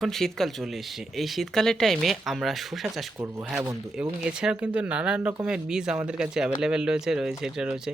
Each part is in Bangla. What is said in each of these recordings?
এখন শীতকাল চলে এসেছে। এই শীতকালের টাইমে আমরা শসা চাষ করব হ্যাঁ বন্ধু? এবং এছাড়াও কিন্তু নানান রকমের বীজ আমাদের কাছে অ্যাভেলেবেল রয়েছে রয়েছে, এটা রয়েছে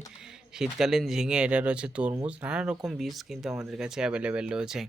শীতকালীন ঝিঙে, এটা রয়েছে তরমুজ, নানান রকম বীজ কিন্তু আমাদের কাছে অ্যাভেলেবেল রয়েছে।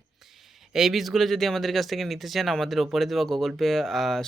এই বীজগুলো যদি আমাদের কাছ থেকে নিতে চান, আমাদের ওপরে দেওয়া গুগল পে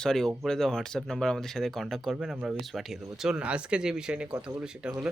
সরি ওপরে দেওয়া হোয়াটসঅ্যাপ নাম্বার আমাদের সাথে কন্ট্যাক্ট করবেন, আমরা বীজ পাঠিয়ে দেবো। চলুন, আজকে যে বিষয় নিয়ে কথা বলব সেটা হলো,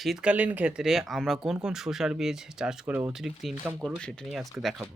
শীতকালীন ক্ষেত্রে আমরা কোন কোন শসার বীজ চাষ করে অতিরিক্ত ইনকাম করব সেটা নিয়ে আজকে দেখাবো।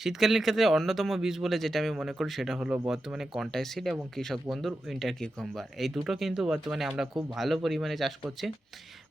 শীতকালীন ক্ষেত্রে অন্যতম বীজ বলে যেটা আমি মনে করি সেটা হলো বর্তমানে কন্টাইসিড এবং কৃষক বন্ধুর উইন্টার কিউকাম্বার এই দুটো কিন্তু বর্তমানে আমরা খুব ভালো পরিমাণে চাষ করছি।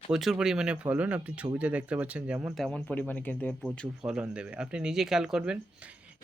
প্রচুর পরিমাণে ফলন, আপনি ছবিতে দেখতে পাচ্ছেন যেমন তেমন পরিমাণে কিন্তু এর প্রচুর ফলন দেবে। আপনি নিজে খেয়াল করবেন,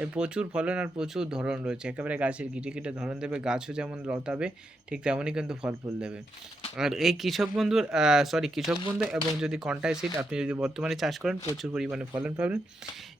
এর প্রচুর ফলন আর প্রচুর ধরন রয়েছে। একেবারে গাছের গিটে গিটে ধরন দেবে, গাছও যেমন লতাবে, ঠিক তেমনই কিন্তু ফল ফুল দেবে। আর এই কৃষক বন্ধুর সরি কৃষক বন্ধু এবং যদি কন্টাইসিড আপনি যদি বর্তমানে চাষ করেন, প্রচুর পরিমাণে ফলন পাবেন।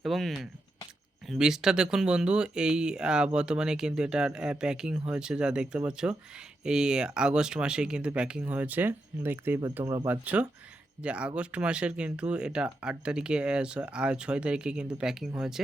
এবং বীজটা দেখুন বন্ধু, এই বর্তমানে কিন্তু এটার প্যাকিং হয়েছে যা দেখতে পাচ্ছ। এই আগস্ট মাসে কিন্তু প্যাকিং হয়েছে, দেখতেই তোমরা পাচ্ছ। যে আগস্ট মাসের কিন্তু এটা আট তারিখে ছয় তারিখে কিন্তু প্যাকিং হয়েছে।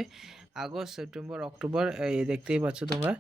আগস্ট, সেপ্টেম্বর, অক্টোবর এই দেখতেই পাচ্ছ তোমরা।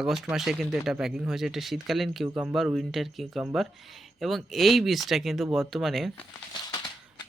আগস্ট মাসে কিন্তু এটা প্যাকিং হয়েছে। এটা শীতকালীন কিউকাম্বার উইন্টার কিউকাম্বার এবং এই বীজটা কিন্তু বর্তমানে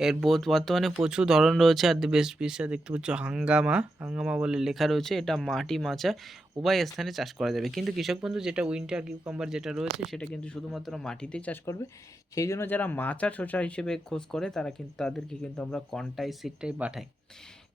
এর বোধ বর্তমানে প্রচুর ধরন রয়েছে আর বেশ বিষয় দেখতে পাচ্ছ হাঙ্গামা। হাঙ্গামা বলে লেখা রয়েছে, এটা মাটি মাচা উভয় স্থানে চাষ করা যাবে। কিন্তু কৃষক বন্ধু, যেটা উইন্টার কিউকাম্বার যেটা রয়েছে, সেটা কিন্তু শুধুমাত্র মাটিতেই চাষ করবে। সেই জন্য যারা মাচা শসা হিসেবে খোঁজ করে, তারা কিন্তু, তাদেরকে কিন্তু আমরা কন্টাই সিটটাই পাঠাই।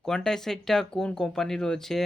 কন্টাই সাইটটা কোন কোম্পানি রয়েছে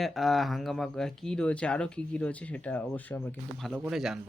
হাঙ্গামা কী রয়েছে আরও কী কী রয়েছে, সেটা অবশ্যই আমরা কিন্তু ভালো করে জানব।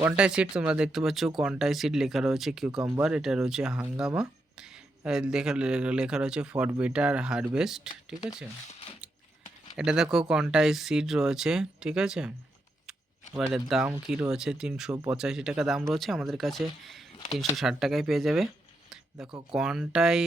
কন্টাই সিট তোমরা দেখতে পাচ্ছ কন্টাই সিট লেখা রয়েছে কিউকাম্বার এটা রয়েছে হাঙ্গামা। লেখা লেখা রয়েছে ফর বেটার হারভেস্ট ঠিক আছে? এটা দেখো কন্টাই সিড রয়েছে, ঠিক আছে? এবারে দাম কি রয়েছে? তিনশো পঁচাশি টাকা দাম রয়েছে, আমাদের কাছে তিনশো ষাট টাকায় পেয়ে যাবে। দেখো কন্টাই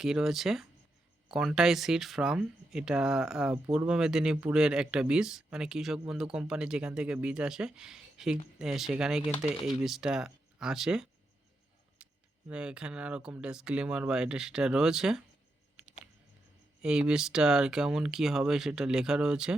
কি রয়েছে? কন্টাই সিড ফার্ম এটা পূর্ব মেদিনীপুরের একটা বীজ মানে কৃষক বন্ধু কোম্পানি যেখান থেকে বীজ আসে সেখানেই কিন্তু এই বীজটা আসে। এখানে নানারকম ডেসক্লেমার বা এটা সেটা রয়েছে। এই বীজটা আর কেমন কি হবে সেটা লেখা রয়েছে।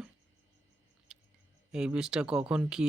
এই বীজটা কখন কি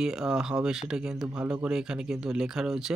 হবে সেটা কিন্তু ভালো করে এখানে কিন্তু লেখা রয়েছে,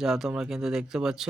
যা তোমরা কিন্তু দেখতে পাচ্ছ।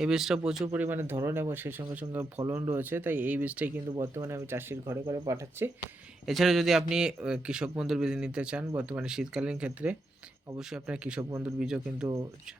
এই বীজটা প্রচুর পরিমাণে ধরন এবং সেই সঙ্গে সঙ্গে ফলন রয়েছে, তাই এই বীজটাই কিন্তু বর্তমানে আমি চাষির ঘরে ঘরে পাঠাচ্ছি। এছাড়া যদি আপনি কৃষক বন্ধুর বীজ নিতে চান বর্তমানে শীতকালীন ক্ষেত্রে অবশ্যই আপনার কৃষক বন্ধুর বীজও কিন্তু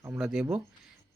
আমরা দেব।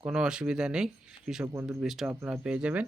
কোনো অসুবিধা নেই, কৃষক বন্ধুর বীজটা আপনারা পেয়ে যাবেন।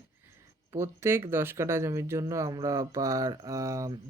প্রত্যেক দশ কাঠা জমির জন্য আমরা পার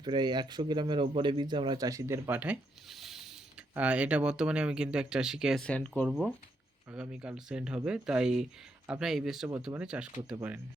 প্রায় একশো গ্রামের ওপরে বীজ আমরা চাষিদের পাঠাই। এটা বর্তমানে আমি কিন্তু এক চাষিকে সেন্ড করব। আগামীকাল সেন্ড হবে, তাই আপনার এই বীজটা বর্তমানে চাষ করতে পারেন।